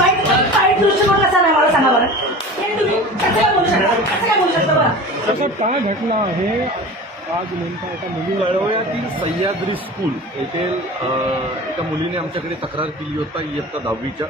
वाईट वाईट दृष्टिकोन कसा नाही मला सांगा बरं. हे तुम्ही कसं काय बोलू शकता? कसं काय बोलू शकता बरं? साहेब काय घटना आहे? आज नेमका एका मुलीला कळवयातील सह्याद्री स्कूल येथे अ, एका मुलीने आमच्याकडे तक्रार केली होता इयत्ता दहावीच्या.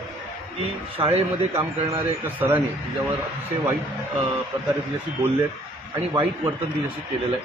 की शाळेमध्ये काम करणाऱ्या एका सराने तिच्यावर अतिशय वाईट अ, प्रकारे तिच्याशी बोलले आहेत आणि वाईट वर्तन तिच्याशी केलेलं आहे.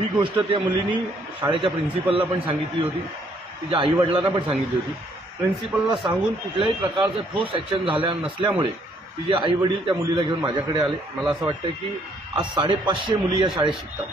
ही गोष्ट त्या मुलीनी शाळेच्या प्रिन्सिपलला पण सांगितली होती. तिच्या आईवडिलांना पण सांगितली होती. प्रिन्सिपलला सांगून कुठल्याही प्रकारचं ठोस ॲक्शन झाल्या नसल्यामुळे तिचे आईवडील त्या मुलीला घेऊन माझ्याकडे आले. मला असं वाटतं की आज साडेपाचशे मुली या शाळेत शिकतात.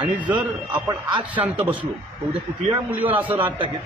आणि जर आपण आज शांत बसलो तर उद्या कुठल्याही मुलीवर असं राग टाकेल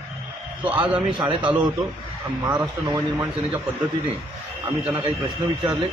सो आज आम्ही शाळेत आलो होतो. महाराष्ट्र नवनिर्माण सेनेच्या पद्धतीने आम्ही त्यांना काही प्रश्न विचारले.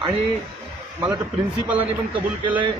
आणि मला वाटतं प्रिन्सिपलाने पण कबूल केलं आहे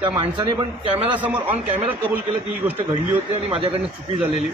त्या माणसाने पण कॅमेरासमोर ऑन कॅमेरा कबूल केलं ती ही गोष्ट घडली होती आणि माझ्याकडनं चुकी झालेली.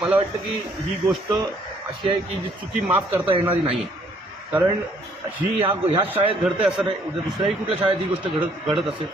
मला वाटतं की ही गोष्ट अशी आहे की जी चुकी माफ करता येणारी नाही कारण ही ह्या शाळेत शाळेत घडते असं नाही. उद्या दुसऱ्याही कुठल्या शाळेत ही गोष्ट घडत घडत असेल.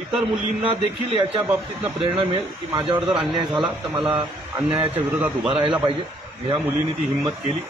इतर मुलींना देखील याच्या बाबतीतनं प्रेरणा मिळेल की माझ्यावर जर अन्याय झाला तर मला अन्यायाच्या विरोधात उभा राहायला पाहिजे. ह्या मुलींनी ती हिंमत केली.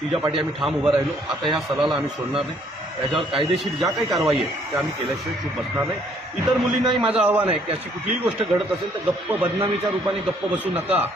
तिच्या पाठी आम्ही ठाम उभा राहिलो. आता ह्या सलाला आम्ही सोडणार नाही. याच्यावर कायदेशीर ज्या काही कारवाई आहे त्या आम्ही केल्याशिवाय चूप बसणार नाही. इतर मुलींनाही माझं आव्हान आहे की अशी कुठलीही गोष्ट घडत असेल तर गप्प बदनामीच्या रूपाने गप्प बसू नका.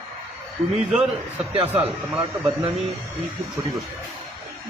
तुम्ही जर सत्य असाल तर मला वाटतं बदनामी ही खूप छोटी गोष्ट आहे.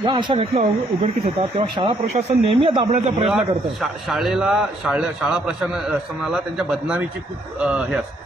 या अशा घटना उघ- उघडकीस येतात तेव्हा शाळा प्रशासन नेहमी दाबण्याचा प्रयत्न करतं. शा- शाळेला शाळा शाळा प्रशासनाला त्यांच्या बदनामीची खूप हे असते.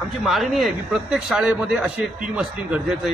आमची मागणी आहे की प्रत्येक शाळेमध्ये अशी एक टीम असली गरजेचं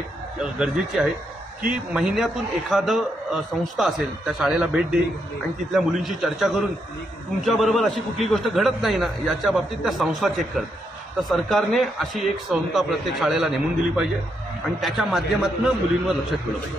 गरजेची आहे की महिन्यातून एखादं संस्था असेल त्या शाळेला भेट देईल आणि तिथल्या मुलींशी चर्चा करून तुमच्याबरोबर अशी कुठली गोष्ट घडत नाही ना याच्या बाबतीत त्या संस्था चेक करते. तर सरकारने अशी एक संस्था प्रत्येक शाळेला नेमून दिली पाहिजे आणि त्याच्या माध्यमातून मुलींवर लक्ष ठेवलं पाहिजे.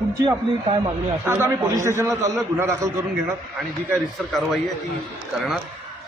तुमची आपली काय मागणी आता आम्ही पोलीस स्टेशनला चाललो गुन्हा दाखल करून घेणार आणि जी काय रिसर कारवाई आहे ती करणार.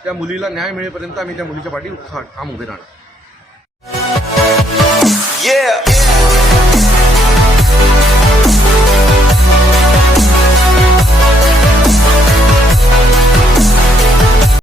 त्या मुलीला न्याय मिळेपर्यंत आम्ही त्या मुलीच्या पाठी ठाम उभे राहणार.